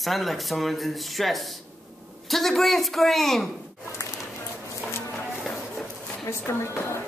Sound like someone's in distress. To the green screen! Mr. McDonald.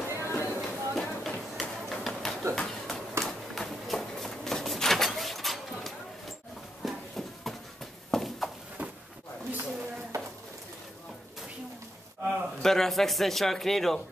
Better effects than Sharknado.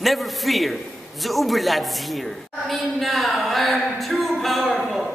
Never fear, the Uber lad's here. me now. I am too powerful.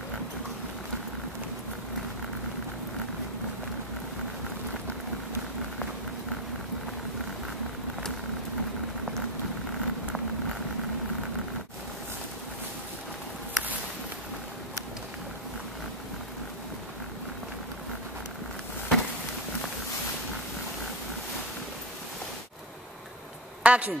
Action.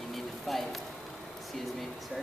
You need to fight. His mate, sir?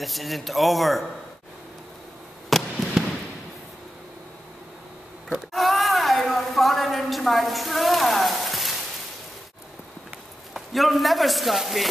This isn't over. I have fallen into my trap. You'll never stop me.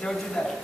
Don't do that.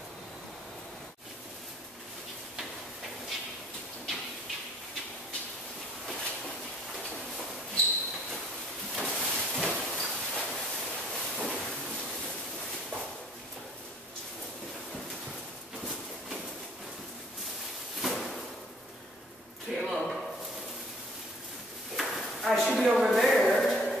I should be over there.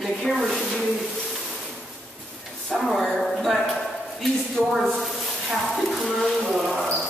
The camera should be somewhere. But these doors have to close.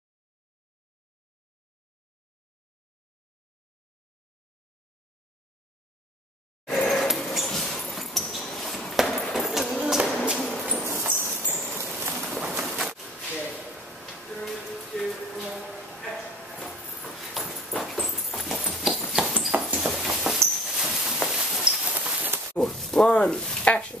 One. Action.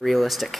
Realistic.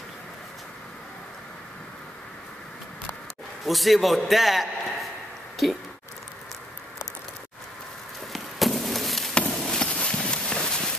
We'll see about that. Key.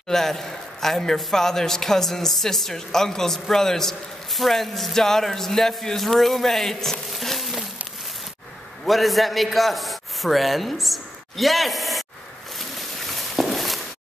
Lad, I am your father's cousins, sisters, uncles, brothers, friends, daughters, nephews, roommates. What does that make us? Friends? Yes!